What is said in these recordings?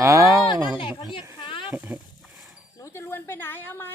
อ้าว นั่นแหละเขาเรียกครับ หนูจะลวนไปไหนเอาไหม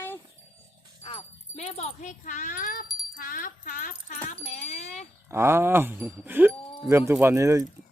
อ้าวแม่บอกให้ครับ ครับครับครับแม่อ้าวโอ้เริ่มทุกวันนี้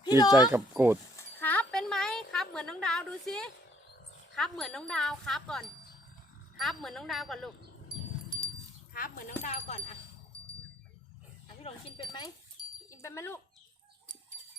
พี่ดีน้องใจกับโกรธครับเป็นไหมครับ เหมือนน้องดาวดูสิครับเหมือนน้องดาวครับก่อน ครับเหมือนน้องดาวก่อนลูกครับเหมือนน้องดาวก่อนอะอะพี่หลงกินเป็นไหมกินเป็นไหมลูก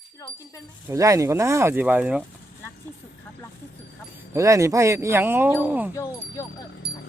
พี่หลงกินเป็นไหมเขาย่ายนี่ก็น่าจีบายเนาะ รักที่สุดครับ รักที่สุดครับเขาย่ายนี่ไพ่เฮ็ดอีหยังโอ้โยกโยกโยกเอออะ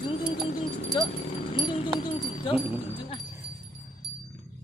จึงจึงจึงจึงจึงเยอะจึงจึงจึงจึงจึงเยอะจึงจึงอะ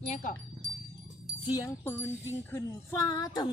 เนี่ยก็เสียงปืนยิงขึ้นฟ้าตึง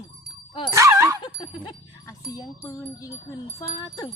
เอออะเสียงปืนยิงขึ้นฟ้าตึง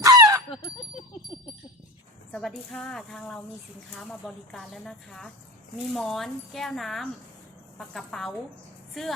สวัสดีค่ะ ทางเรามีสินค้ามาบริการแล้วนะคะ มีหมอน แก้วน้ำปากกระเป๋า เสื้อ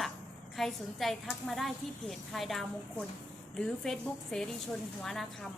ใครสนใจทักมาได้ที่เพจพายดาวมงคล หรือ Facebook เสรีชนหัวนาคำ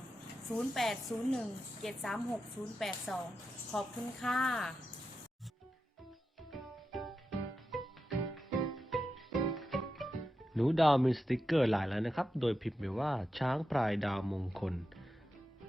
0801 736 082 ขอบคุณค่ะหนูดาวมีสติกเกอร์หลายแล้วนะครับ โดยพิมพ์ไปว่าช้างพลายดาวมงคล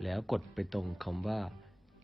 แล้วกดไปตรงคำว่า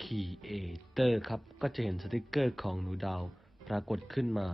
Creator ครับ ก็จะเห็นสติกเกอร์ของหนูดาวปรากฏขึ้นมา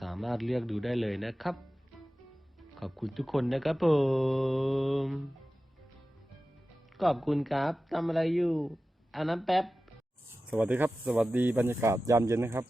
สามารถเลือกดูได้เลยนะครับ ขอบคุณทุกคนนะครับผม ขอบคุณครับทำอะไรอยู่อาบน้ำแป๊บ สวัสดีครับ สวัสดีบรรยากาศยามเย็นนะครับ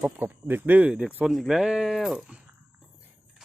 พบกับเด็กดื้อเด็กซนอีกแล้ว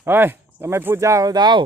เฮ้ยทำไมพูดยาวดาว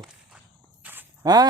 ฮะ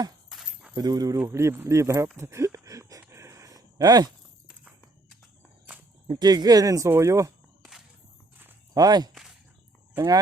ไปดูดูดูรีบรีบนะครับ เฮ้ยเมื่อกี้ก็เล่นโซอยู่ เฮ้ย ยังไง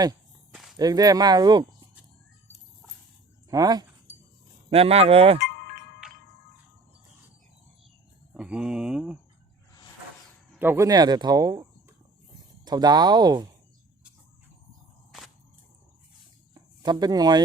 เองได้มากลูก ฮะได้มากเลยอือหือเจ้าก็เนี่ยแต่เท้าเท้าดาวทำเป็นหงอย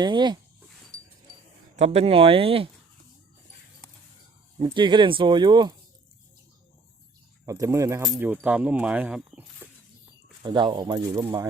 ทำเป็นหงอยเมื่อกี้เขาเล่นโซอยู่อาจจะมืดนะครับ อยู่ตามร่มไม้ครับเท้าดาวออกมาอยู่ร่มไม้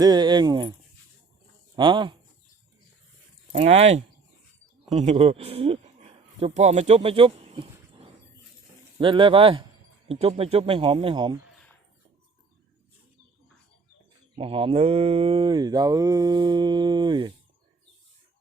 ดีเองฮะ ยังไง จุ๊บพ่อไม่จุ๊บไม่จุ๊บเล่นเลยไปไม่จุ๊บไม่จุ๊บไม่หอมไม่หอมมาหอมเลยดาวเอ้ย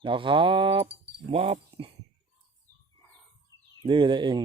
ดาวครับวับดื้อได้เอง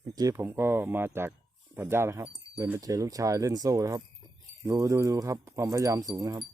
เมื่อกี้ผมก็มาจากตัดหญ้านะครับ เลยมาเจอลูกชายเล่นโซ่นะครับ ดูดูดูครับ ความพยายามสูงนะครับ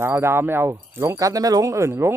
ดาวดาวไม่เอาหลงกัดได้ไหมหลงเออหลง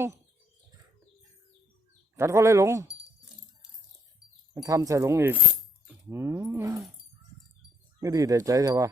กัดก็เลยหลง มันทำใส่หลงอีกไม่ดีแต่ใจใช่ปะ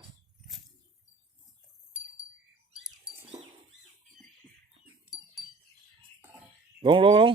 หลงหลงหลง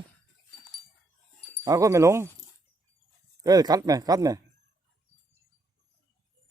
เอาคนไม่หลง เอ้ยกัดไหมกัดไหม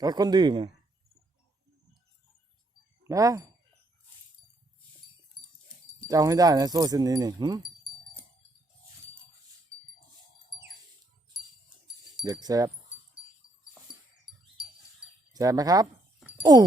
กัดคนดื้อไหมนะจะเอาให้ได้นะโซ่เส้นนี้นี่หเด็กแซบแซบไหมครับอู้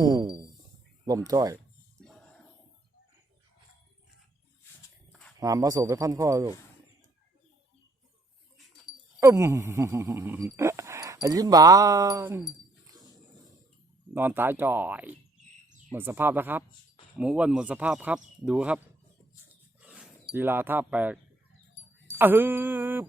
ลมจ้อยหามมาโสไปพันข้อลูกอืมอันยิ้มบาน นอนตายจ่อยหมดสภาพแล้วครับ หมูอ้วนหมดสภาพครับ ดูครับกีฬาท่าแปลกอฮึบ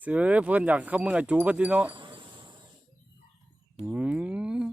เสือเพื่อนอยากเข้ามือจูปฏิโนะอืม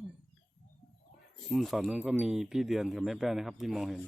มุมฝั่งนู้นก็มีพี่เดือนกับแม่แป้นะครับที่มองเห็น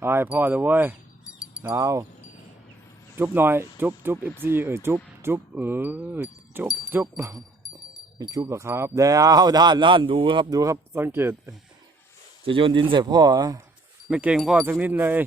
ไอ้พ่อเลยเว้ยดาวจุ๊บหน่อย จุ๊บจุ๊บเอฟซีเออจุ๊บจุ๊บเออจุ๊บจุ๊บไม่จุ๊บหรอกครับเดี๋ยวด้านด้านดูครับดูครับสังเกต จะโยนดินใส่พ่อไม่เก่งพ่อสักนิดเลย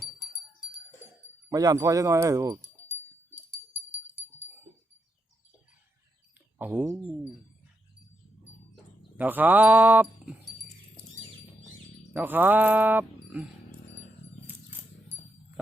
มาย่านพ่อจะน้อยเลยลูกโอ้โหนะครับเจ้าครับ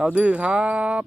เจ้าดื้อครับ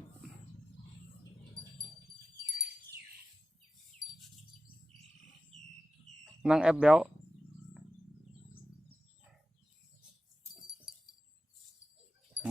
นั่งแอปเบล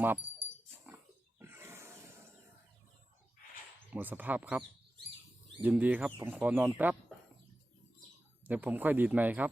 มับ หมดสภาพครับ ยินดีครับ ผมขอนอนแป๊บ เดี๋ยวผมค่อยดีดใหม่ครับ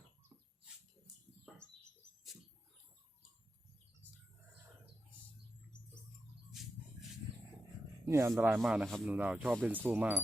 นี่อันตรายมากนะครับ หนูดาวชอบเล่นสู้มาก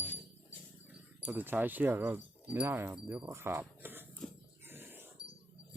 ถ้าจะใช้เชือกก็ไม่ได้ครับ เดี๋ยวก็ขาด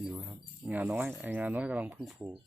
อยู่ครับ งานน้อยไองานน้อยกำลังพึ่งผูก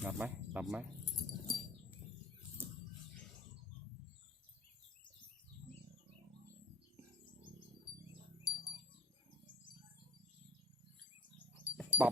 หลับไหมหลับไหมปรั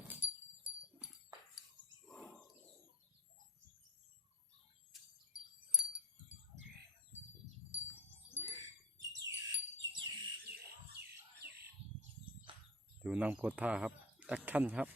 บดูนั่งโพสท่าครับแอคชั่นครับ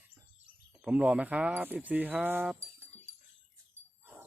ผมรอไหมครับอีซีครับ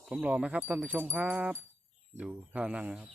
ผมรอไหมครับท่านผู้ชมครับ ดูท่านั่งครับ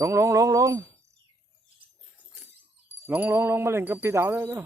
ลงลงลงลงลงลงลงมาเล่นกับพี่ดาวเร็วเร็ว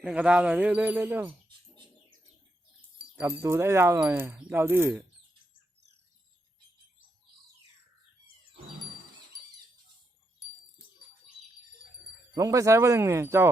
เล่นกับดาวหน่อยเร็วเร็วเร็วเร็วกับตูได้ดาวหน่อยดาวดื้อ ลงไปใส่บ่หนึ่งนี่เจ้า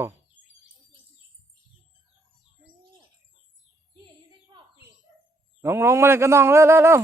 ลงลงมาเลยกันน้องเร็วเร็วเร็ว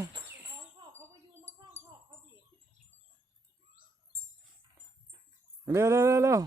เร็วเร็วเร็วเร็ว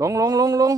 ลงลงลงลง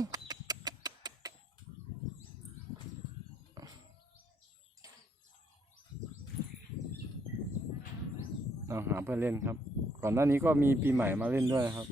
เพื่อเล่นครับ ก่อนหน้านี้ก็มีปีใหม่มาเล่นด้วยนะครับ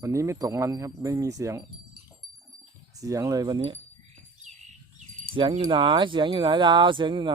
วันนี้ไม่ตกมันครับ ไม่มีเสียง เสียงเลยวันนี้ เสียงอยู่ไหน เสียงอยู่ไหนดาว เสียงอยู่ไหน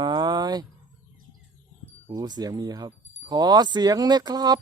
โอ้เสียงมีครับ ขอเสียงนะครับ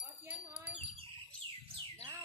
ขอเสียงหน่อยดาว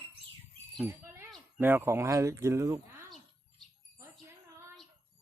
อืม เดี๋ยวก็ แล้วแมวของให้กินแล้วลูกดาวขอเสียงหน่อย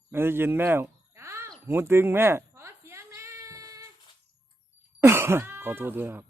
ไม่ได้ยินแม่ดาวหูตึงแม่ ขอเสียงแน่ขอโทษด้วยครับ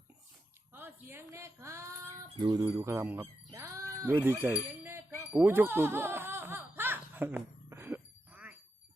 ขอเสียงแน่ครับ ดูดูดูเขาทำครับดาวด้วยดีใจขอเสียงแน่ครับอู้ยกตัวด้วยโอ้โหฮะ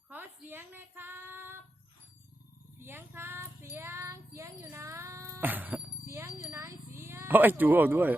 ขอเสียงแน่ครับ เสียงครับ เสียง เสียงอยู่ไหน เสียงอยู่ไหน เสียงเอาไอ้จูออกด้วย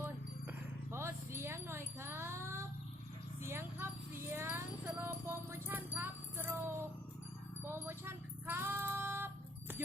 คร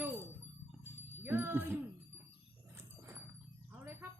ับโยโยยูเอาเลยครับ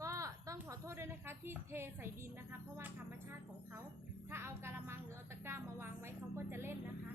ก็ต้องขอโทษด้วยนะคะที่เทใส่ดินนะคะ เพราะว่าธรรมชาติของเขา ถ้าเอากระมังหรือเอาตะกร้ามาวางไว้เขาก็จะเล่นนะคะ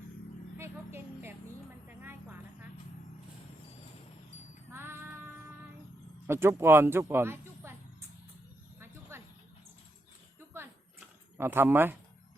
ให้เขาเก่งแบบนี้มันจะง่ายกว่านะคะบายมาจุบก่อนจุบก่อนมาจุ๊บก่อนมาจุ๊บก่อนจุ๊บก่อนมาทำไหม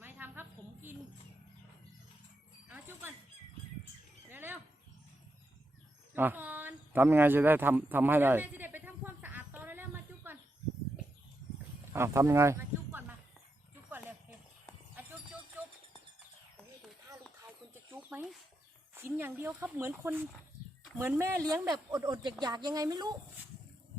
ไม่ทำครับผมกิน เอาจุ๊บก่อน เร็ว ๆจุ๊บก่อนทำยังไงจะได้ทำทำให้ได้ แม่จะได้ไปทำความสะอาดต่อเร็วๆมาจุ๊บก่อนอ้าวทำยังไง มาจุ๊บก่อนมา จุ๊บก่อนเร็วเร็วอะจุ๊บจุ๊บจุ๊บโอ้ยดูท่าลูกชายคุณจะจุ๊บไหมกินอย่างเดียวครับ เหมือนคน เหมือนแม่เลี้ยงแบบอดๆอยากๆยังไงไม่รู้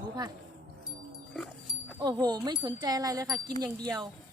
ดูค่ะ โอ้โห ไม่สนใจอะไรเลยค่ะ กินอย่างเดียวเห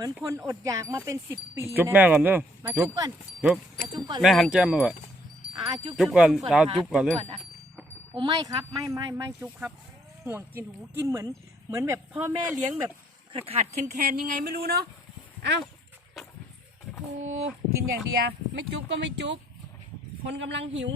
มือนคนอดอยากมาเป็นสิบปีจุ๊บนะแม่ก่อนเด้อมาจุ๊จุ๊บบก่อนจุ๊บมาจุ๊บก่อนแม่เลยหันแก้มมาว่ะอ่าจุ๊บจุ๊บก่อนค่ะดาวจุ๊บก่อนเลยะโอ้ไม่ครับ ไม่ไม่ไม่จุ๊บครับ ห่วงกินหูกินเหมือน เหมือนแบบพ่อแม่เลี้ยงแบบขาดขาดๆแคนแคนๆยังไงไม่รู้เนาะเอ้าโอ้กินอย่างเดียวไม่จุ๊บก็ไม่จุ๊บคนกำลังหิว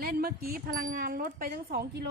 เล่นเมื่อกี้พลังงานลดไปตั้งสองกิโล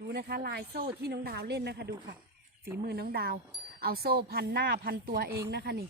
ดูนะคะลายโซ่ที่น้องดาวเล่นนะคะ ดูค่ะฝีมือน้องดาว เอาโซ่พันหน้าพันตัวเองนะคะนี่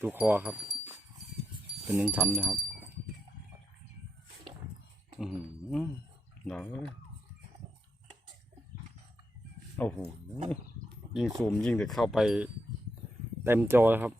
ดูคอครับ เป็นชั้นชั้นนะครับ อือหือเดี๋ยวโอ้โหยิ่งซูมยิ่งเด็กเข้าไปเต็มจอแล้วครับ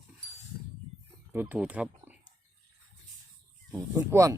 ดูตูดครับตูดอ้วน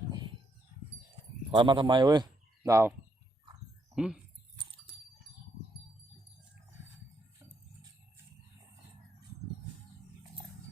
ๆถอยมาทำไมเว้ย ดาว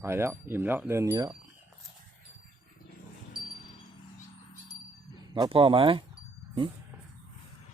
ไปแล้ว อิ่มแล้ว เดินนี้แล้วรักพ่อไหมห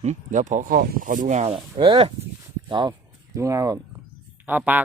หเดี๋ยวพอขอขอดูงานแหละเอ้ยดาวดูงานก่อนอ้าปาก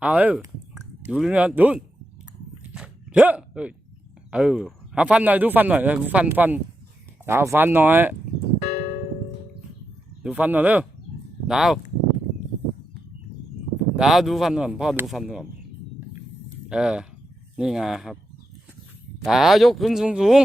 เอาเออดูเรื่องดูเชื่อเอ้ยเอหาฟันหน่อยดูฟันหน่อยดูฟันฟันดาวฟันหน่อย ดูฟันหน่อยเร็วดาวดาวดูฟันหน่อยพ่อดูฟันหน่อย เออ นี่ไงครับดายกขึ้นสูงสูง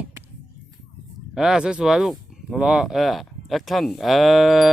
เออสวยๆลูกรอเออแอคชั่นเอ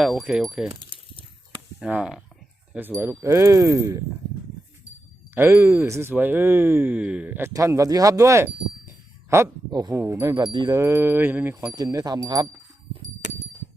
อโอเคโอเคอ่าสวยๆลูกเออเออสวยๆเออแอคชั่นสวัสดีครับด้วย ครับโอ้โหไม่สวัสดีเลย ไม่มีของกินได้ทำครับ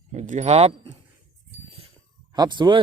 สวัสดีครับ ครับสวย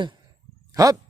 ครับ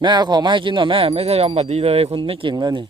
แม่เอาของมาให้กินหน่อยแม่ ไม่ใช่ยอมบัดดีเลยคนไม่เก่งเลยนี่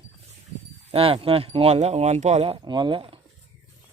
อะมางอนแล้วงอนพ่อแล้วงอนแล้ว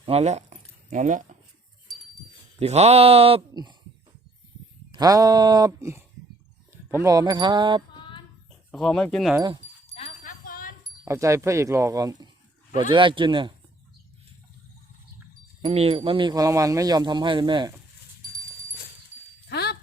งอนแล้วงอนแล้วดีครับ ครับ ผมรอไหมครับเอาของมาให้กินหน่อยเอาใจพระเอกรอก่อนกว่าจะได้กินเนี่ยมันมีมันมีของรางวัลไม่ยอมทำให้เลยแม่ ครับ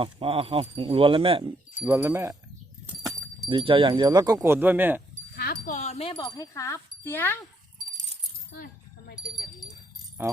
เอาเอาเอาเอาลวนแล้วแม่ลวนแล้วแม่ ดีใจอย่างเดียวแล้วก็โกรธด้วยแม่ ครับก่อนแม่บอกให้ครับ เสียงเฮ้ยทำไมเป็นแบบนี้ เอา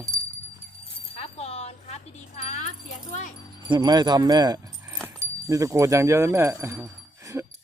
ครับก่อนครับดีๆครับ เสียงด้วย ไม่ให้ทำแม่ มีแต่โกรธอย่างเดียวเลยแม่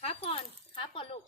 ครับก่อนครับก่อนลูก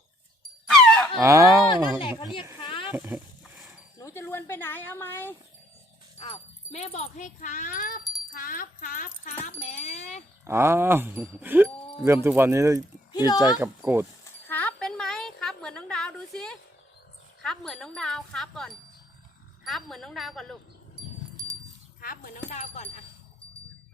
อ้าวเนั่นแหละเขาเรียกครับ หนูจะลวนไปไหนเอาไหมอ้าวแม่บอกให้ครับ ครับครับครับแม่อ้าวโอ้เริ่มทุกวันนี้พี่ดีโรใจกับโกรธครับเป็นไหมครับเหมือนน้องดาวดูสิครับเหมือนน้องดาวครับก่อน ครับเหมือนน้องดาวก่อนลูกครับเหมือนน้องดาวก่อนอะ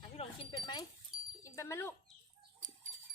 อะพี่หลงกินเป็นไหมกินเป็นไหมลูก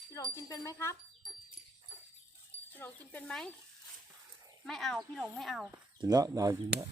พี่หลงกินเป็นไหมครับพี่หลงกินเป็นไหมไม่เอาพี่หลงไม่เอากินแล้วดาวกินแล้ว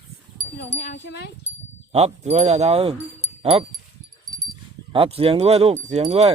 พี่หลงไม่เอาใช่ไหมครับสวยจ้ะดาว ครับ ครับเสียงด้วยลูกเสียงด้วย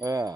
เออ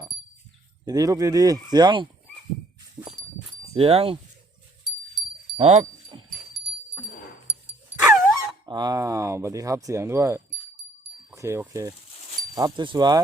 ดีๆลูกดีๆเสียง เสียง ครับอ้าวสวัสดีครับเสียงด้วย โอเคโอเค ครับสวย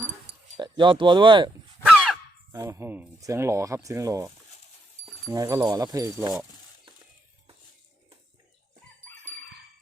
ๆย่อตัวด้วยอ้าวหืมเสียงหล่อครับเสียงหล่อยังไงก็หล่อแล้วเพลงหล่อ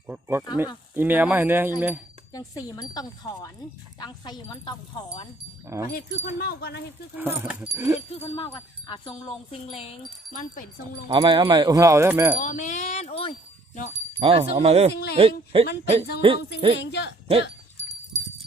วักวักเมอีเมลมาให้เนี่ยอีเมลจังสี่มันต้องถอนจังสี่มันต้องถอนอ่าเอาเห็ดคือคนเมาก่อนนะเห็ดคือคนเมาก่อนเห็ดคือคนเมาก่อนอะทรงลงซิงเลงมันเป็นทรงลงเอาใหม่เอาใหม่เอาแล้วแม่โอแมนโอ้ยเนาะเอาอะทรงเอาลมาเลยงซิงเลเฮ้ยงเฮ้ยมันเฮ้เป็ยนทรงเฮ้ลยงซิงเฮ้เลยงเยอะเฮ้เยยอะ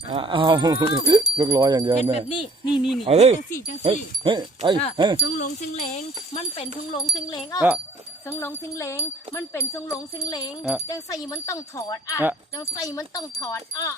เอาลูกร้อยอย่างเดียวเห็ดแม่แบบนี้นี่นี่นี่เอาเลยจังสี่จังเฮ้ยสี่เฮ้ยเฮ้ยอะเฮ้ย ทรงลงซิงเลงมันเป็นทรงลงซิงเลงเออะอทรงลงซิงเลงมันเป็นทรงลงซิงเลงอะจังสี่มันต้องถอดอะอะ จังสี่มันต้องถอดอะ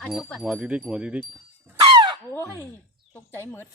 อะจุ๊บก่อนหัวดิ๊กๆหัวดิ๊ก โอ้ยตกใจหมด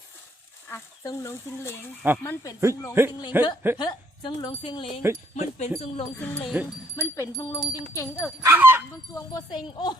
อะเซิงหลงซิงเลงอะมันเป็นเฮ้เซิยงหลงเฮ้ยซิงเลงเฮ้เฮ้ยอเฮ้ย เฮ้อ เซิงหลงซิงเลงเฮ้ยมันเป็นเซิงหลงซิงเลงเฮ้ยมันเป็นเซิงหลงเก่งๆเออมันเป็นบนสวงบ่เซ็งโอ้ย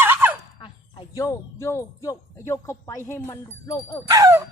อะอะอะโยกโยกโยกโยกเข้าไปให้มันหลุดโลกเออ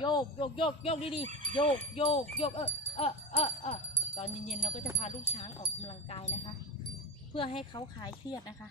โยกโยกโยกโยกดีๆโยกโยกโยกเออเออเออเออตอนเย็นๆเราก็จะพาลูกช้างออกกำลังกายนะคะ เพื่อให้เขาคลายเครียดนะคะ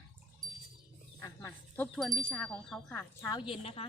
อะมาทบทวนวิชาของเขาค่ะ เช้าเย็นนะคะ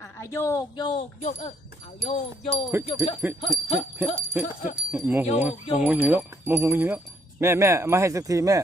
อะอะโยกโยกโยกเออเอาโยกโยกเฮ้ยโยกเฮ้ยเฮ้ยเฮ้ยเฮ้ยเฮ้ยเฮ้ยเฮ้ยโมโหโยกโยโมกโหหิวแล้วโมโหหิวแล้วแม่แม่มาให้สักทีแม่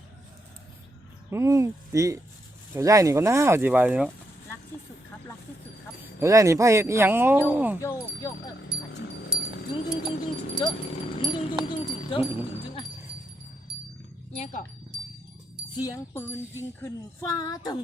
อืมตีเจ้าย่ายนี่ก็น่าจีบายเนาะรักที่สุดครับรักที่สุดครับเจ้าย่ายนี่พาเฮ็ดอีหยังโอ้โยกโยกโยกเอออะจึงจึงจึงจึงจึงเจอะจึงจึงจึงจึงจึงเจอะจึงจึงอะเนี่ยก็เสียงปืนยิงขึ้นฟ้าตึง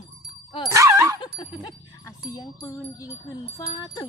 เออ อะเสียงปืนยิงขึ้นฟ้าตึง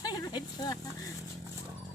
ไม่ไรเธอ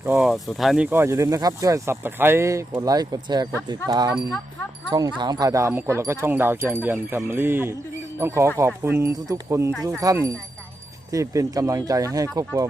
ก็สุดท้ายนี้ก็อย่าลืมนะครับ ช่วยสับตะไคร้กดไลค์กดแชร์กดติดตามครับครับครับช่องช้างพาดาวมงคลแล้วก็ช่องดาวเคียงเดียนแฟมิลี่ต้องขอขอบคุณทุกๆ คนทุกๆท่าน ที่เป็นกำลังใจให้ครอบครัว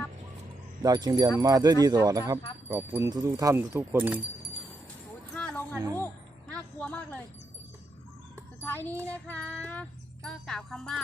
ดาวเคียงเดียนมาด้วยดีตลอดนะครับ ขอบคุณทุกๆท่านทุกๆคน โอ้ท่าลงอะลูกน่ากลัวมากเลย สุดท้ายนี้นะคะ ก็กล่าวคำว่า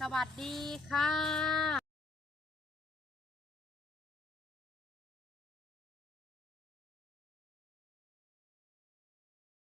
สวัสดีค่ะ